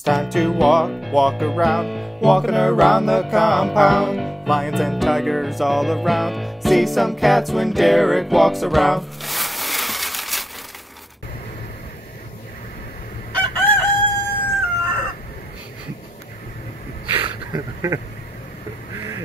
It's time to walk, walk around, walking around the compound. Lions and tigers all around. See some cats when Derek walks around.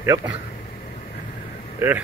Yep. There.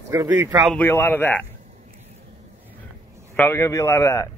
It's gonna be probably a lot of that. Probably gonna be a lot of that.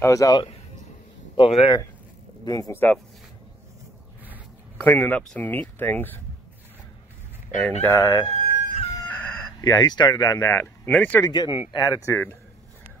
I was out over there doing some stuff, cleaning up some meat things, and uh, yeah, he started on that, and then he started getting attitude,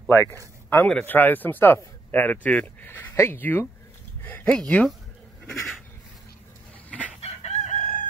like I'm gonna try some stuff attitude. Hey you, hey you.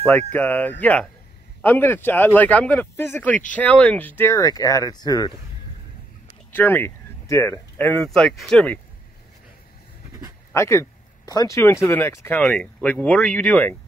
Like, uh, yeah, I'm gonna uh, like I'm gonna physically challenge Derek attitude. Jeremy did, and it's like Jeremy, I could punch you into the next county. Like, what are you doing?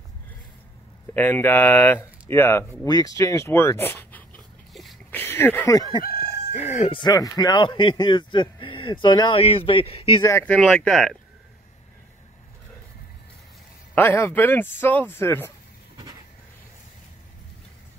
And uh, yeah, we exchanged words. so now he is just, so now he's he's acting like that. I have been insulted.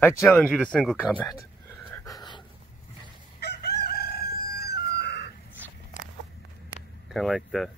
I challenge you to single combat. Kind of like the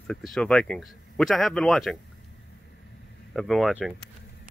it's like the show Vikings, which I have been watching. I've been watching.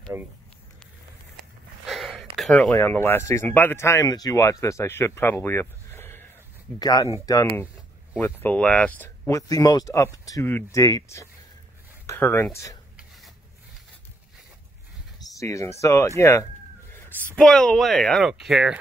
I'm currently on the last season. By the time that you watch this, I should probably have gotten done with the last, with the most up to date current season. So yeah, spoil away. I don't care.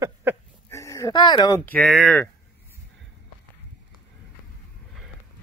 I don't care.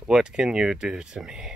What can you do to me?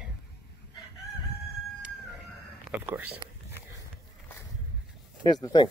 Of course. Here's the thing.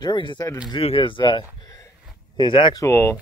Jeremy decided to do his uh, his actual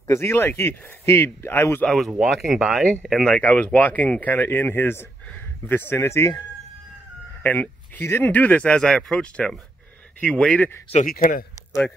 because he like he he I was I was walking by and like I was walking kind of in his vicinity and he didn't do this as I approached him. He waited, so he kind of like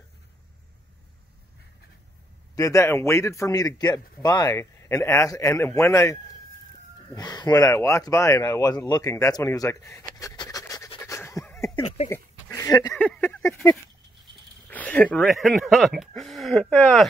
did that and waited for me to get by and ask. And when I when I walked by and I wasn't looking, that's when he was like, ran up. Yeah.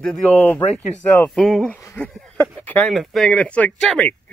Did the old break yourself, ooh, kind of thing. And it's like, Jimmy,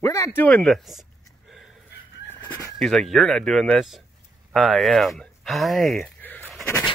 we're not doing this. He's like, You're not doing this. I am. Hi.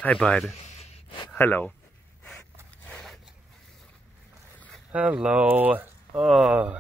Hi, bud. Hello. Hello. Oh.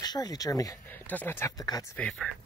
Surely Jeremy does not have the God's favor.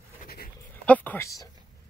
Of course.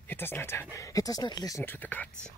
It does not uh, it does not listen to the gods.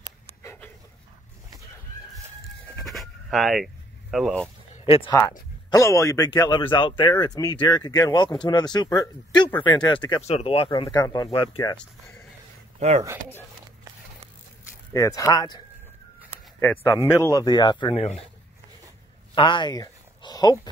Hi. Hello. It's hot. Hello, all you big cat lovers out there. It's me, Derek, again. Welcome to another super duper fantastic episode of the Walk Around the Compound webcast. All right. It's hot. It's the middle of the afternoon. I hope,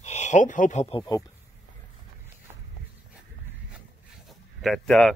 hope, hope, hope, hope, hope that uh,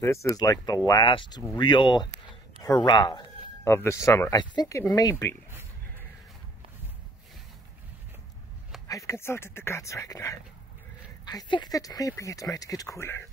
this is like the last real hurrah of the summer. I think it may be. I've consulted the gods, Ragnar. I think that maybe it might get cooler.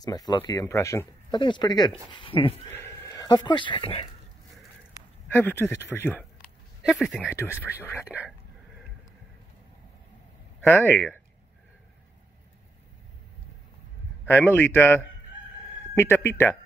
It's my Floki impression. I think it's pretty good. of course, Ragnar. I will do that for you. Everything I do is for you, Ragnar. Hi. Hi, Melita. Mita Pita.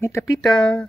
Mita Pita.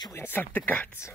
You insult the gods.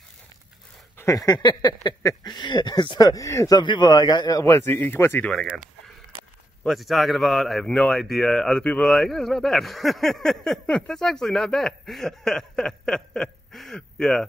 so, some people are like, uh, what's he, what's he doing again? What's he talking about? I have no idea. Other people are like, oh, it's not bad. That's actually not bad. yeah.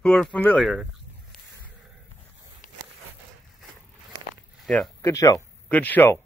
Who are familiar. Yeah, good show. Good show.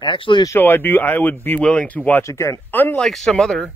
actually a show I'd be I would be willing to watch again. Unlike some other,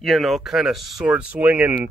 you know, kind of sword swinging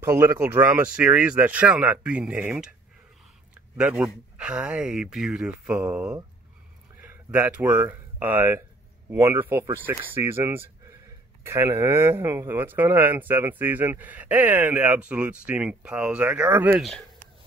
political drama series that shall not be named, that were hi beautiful, that were uh, wonderful for six seasons. Kind of, uh, what's going on? Seventh season, and absolute steaming piles of garbage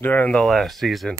during the last season.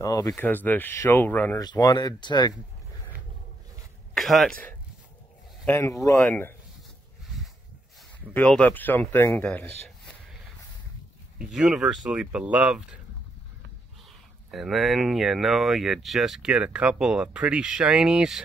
All because the showrunners wanted to cut and run, build up something that is universally beloved. And then, you know, you just get a couple of pretty shinies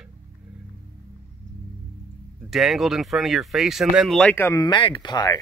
dangled in front of your face, and then, like a magpie,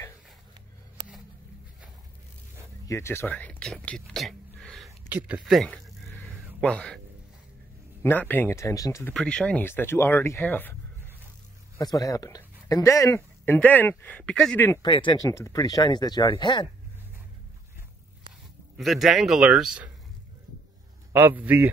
you just want to get, get, get, get the thing. Well, not paying attention to the pretty shinies that you already have. That's what happened. And then, and then, because you didn't pay attention to the pretty shinies that you already had, the danglers of the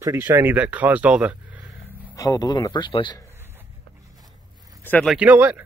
pretty shiny that caused all the hullabaloo in the first place said like, you know what?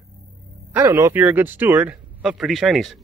I don't know if you're a good steward of pretty shinies.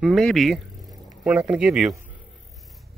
Maybe we're not going to give you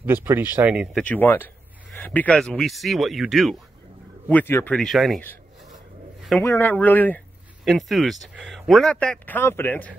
this pretty shiny that you want because we see what you do with your pretty shinies. And we're not really enthused. We're not that confident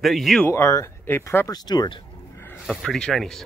that you are a proper steward of pretty shinies.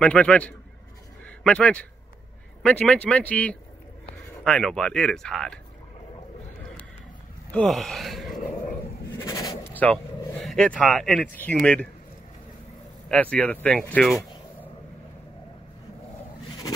Munch, munch, munch. Munch, munch. Munchy, munchy, munchy. I know, bud. It is hot. so, it's hot and it's humid. That's the other thing, too.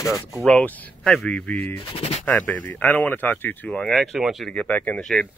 That's gross. Hi, baby. Hi, baby. I don't want to talk to you too long. I actually want you to get back in the shade.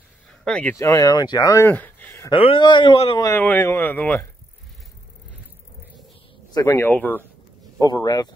I want to get you. I want you. I don't really want to. Want. It's like when you over, over rev,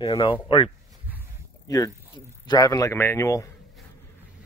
you know, or you're driving like a manual,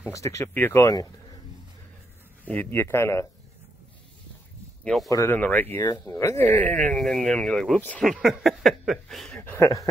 like stick shift vehicle, and you, you, you kind of you don't put it in the right gear, and then you're like, whoops.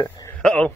Uh-oh.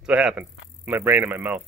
That's what happened. My brain in my mouth.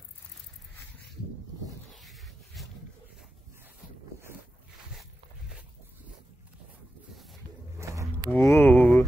Whoa.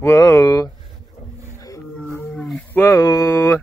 Whoa. Whoa.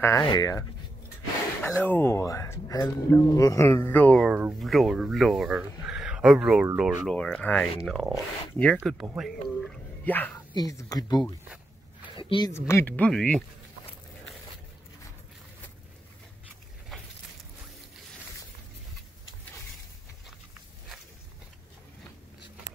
Hi. Hello. Hello. Lore, lore, lore. Oh, lore, lore. I know. You're a good boy. Yeah, he's a good boy. He's good boy.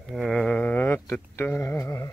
Uh, da.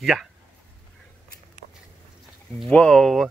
yeah. Whoa.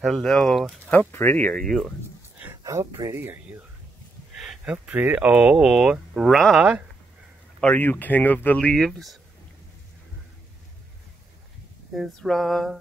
Hello. How pretty are you? How pretty are you? How pretty. Oh, Ra. Are you king of the leaves? Is Ra.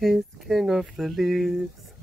He's king of the leaves.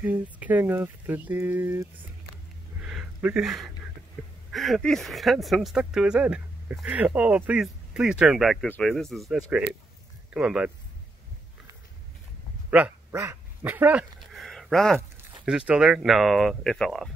He's king of the leaves. Look at. He's got some stuck to his head. Oh, please, please turn back this way. This is, that's great. Come on, bud. Ra, Ra, Ra, Ra. Is it still there? No, it fell off.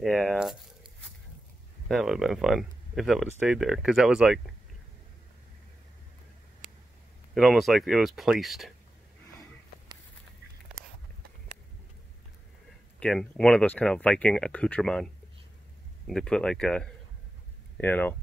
Yeah. That would have been fun if that would have stayed there. Because that was like, it almost like it was placed. Again, one of those kind of Viking accoutrement. They put like a, you know,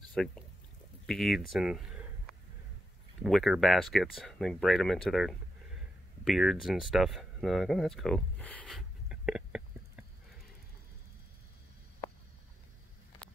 just like beads and wicker baskets. They braid them into their beards and stuff. And they're like, oh, that's cool.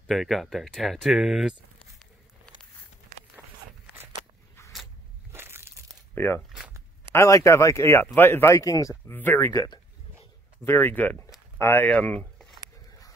they got their tattoos. But yeah, I like that Viking. Yeah, Vikings, very good, very good. I am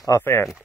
a fan,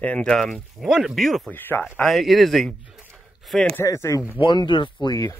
and um, one beautifully shot. I it is a fantastic, a wonderfully,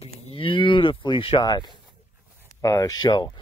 beautifully shot uh, show.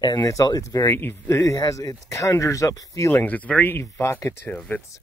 And it's all it's very it has it conjures up feelings. It's very evocative. It's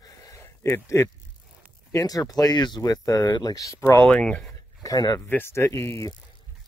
it it interplays with the like sprawling kind of vista-y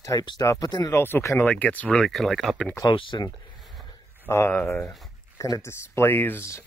type stuff, but then it also kind of like gets really kind of like up and close and uh, kind of displays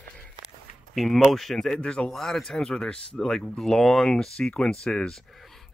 emotions. There's a lot of times where there's like long sequences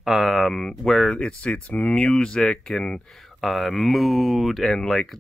um, where it's it's music and uh, mood and like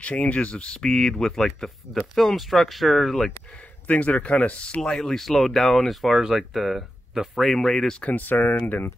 changes of speed with like the the film structure, like things that are kind of slightly slowed down as far as like the the frame rate is concerned and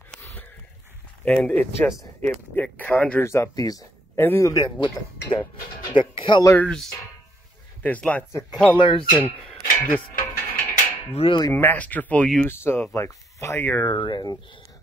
and it just it, it conjures up these and with the, the, the colors. There's lots of colors and this really masterful use of like fire and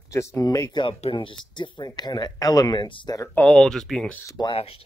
just makeup and just different kind of elements that are all just being splashed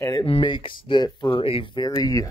and it makes that for a very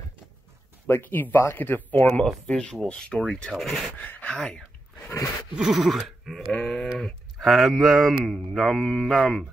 like evocative form of visual storytelling hi mm-hmm. Ham num num num.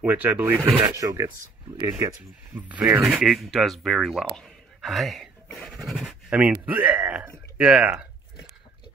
Which I believe that that show gets it gets very it does very well. Hi. I mean, bleh, yeah.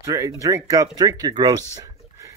Drink, drink up, drink your gross,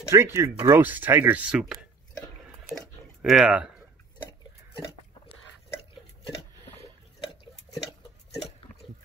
drink your gross tiger soup. Yeah.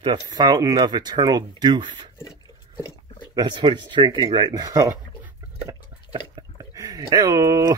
The fountain of eternal doof. That's what he's drinking right now. Hello.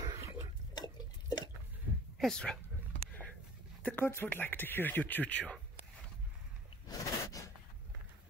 Ezra, the gods would like to hear you choo-choo.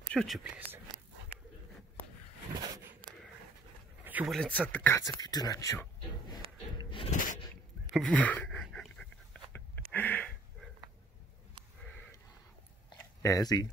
Choo-choo, please. You will insult the gods if you do not chew. Ezzy.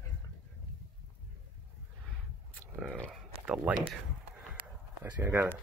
Oh, the light. I see, I gotta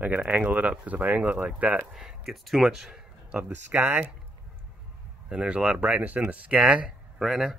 I gotta angle it up because if I angle it like that, it gets too much of the sky. And there's a lot of brightness in the sky right now.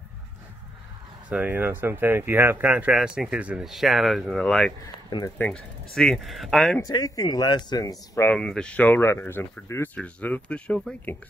So, you know, sometimes if you have contrasting, because in the shadows and the light and the things. See, I'm taking lessons from the showrunners and producers of the show Vikings.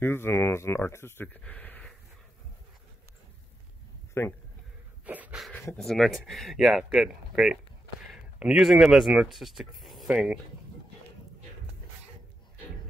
Using them as an artistic thing. as an art. Yeah, good, great. I'm using them as an artistic thing.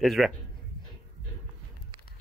Israel.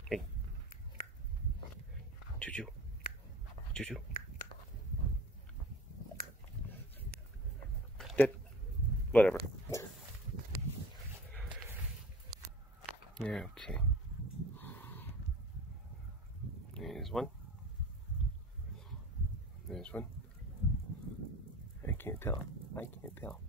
Hey. Choo-choo. Choo-choo. Dead. Whatever. Yeah, okay. There's one. One. I can't tell. I can't tell.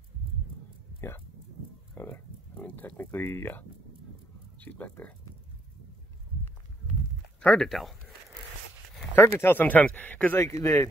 Yeah. There. I mean, technically, yeah. She's back there. It's hard to tell. It's hard to tell sometimes because, like, the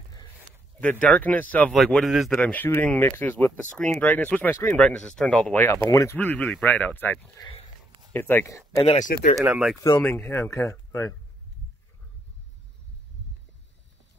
the darkness of like what it is that I'm shooting mixes with the screen brightness, which my screen brightness is turned all the way up. But when it's really, really bright outside, it's like, and then I sit there and I'm like filming. Yeah, I'm kind of like,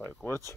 like what?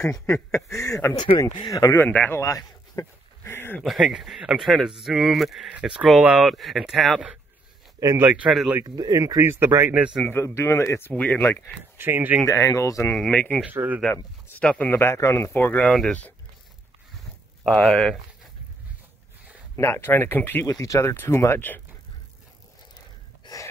I'm doing I'm doing that a lot. like I'm trying to zoom and scroll out and tap and like try to like increase the brightness and doing it. It's weird, like changing the angles and making sure that stuff in the background and the foreground is uh, not trying to compete with each other too much.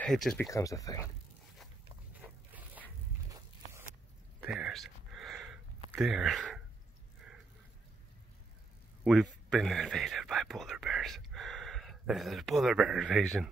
It just becomes a thing. There's there. We've been invaded by polar bears. There's a polar bear invasion.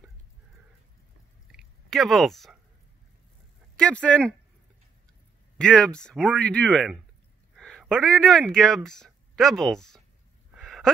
Gibbles! Gibson! Gibbs, what are you doing? What are you doing, Gibbs? Dibbles. A.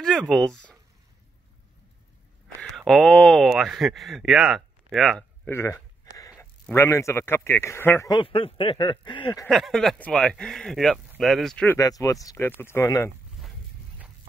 Oh, yeah, yeah. Remnants of a cupcake are over there. that's why. Yep, that is true. That's what's that's what's going on.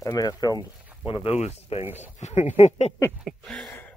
I may have filmed one of those things.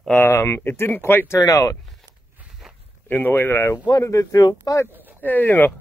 um, it didn't quite turn out in the way that I wanted it to, but eh, you know,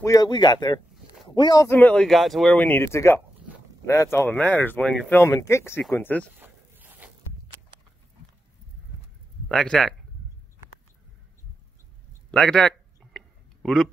we we got there. We ultimately got to where we needed to go. That's all that matters when you're filming cake sequences. Lag attack. Lag attack. What up?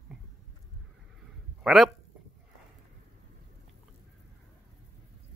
What up?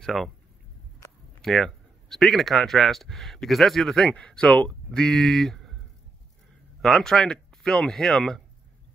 So, yeah. Speaking of contrast, because that's the other thing. So the I'm trying to film him,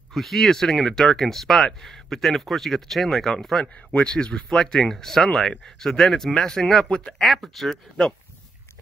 who he is sitting in a darkened spot, but then of course you got the chain link out in front, which is reflecting sunlight. So then it's messing up with the aperture. No,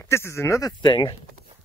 this is another thing,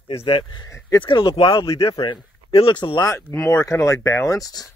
is that it's gonna look wildly different. It looks a lot more kind of like balanced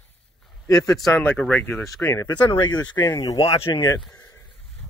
if it's on like a regular screen. If it's on a regular screen and you're watching it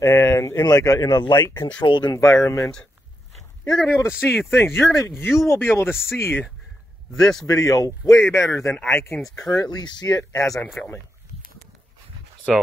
and in like a in a light controlled environment, you're gonna be able to see things. You're gonna you will be able to see this video way better than I can currently see it as I'm filming. So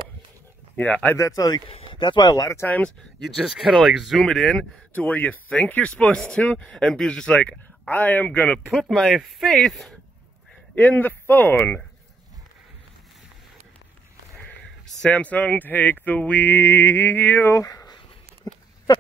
yeah, I, that's like that's why a lot of times you just kind of like zoom it in to where you think you're supposed to and be just like, I am gonna put my faith in the phone. Samsung, take the wheel.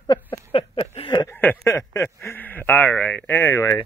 All right. Anyway,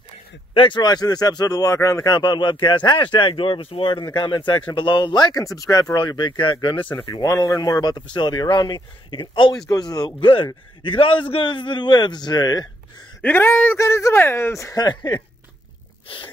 thanks for watching this episode of the Walk Around the Compound webcast. Hashtag Dorvis Ward in the comment section below. Like and subscribe for all your big cat goodness. And if you want to learn more about the facility around me, you can always go to the good. You can always go to the website. You can always go to the website.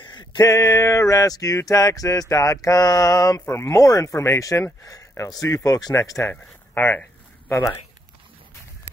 CareRescueTexas.com for more information. And I'll see you folks next time. All right. Bye bye.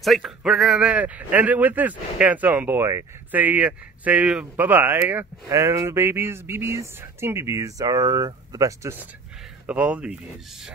Psych, we're gonna end it with this handsome boy. Say, say bye bye. And the babies, BBs, team BBs are the bestest of all the BBs.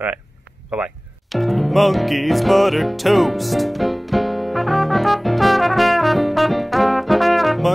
All right. Bye bye. Monkey's butter toast.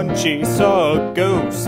Munchie saw a ghost.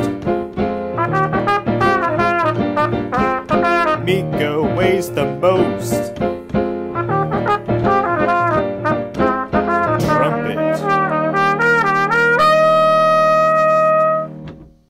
Miko weighs the most.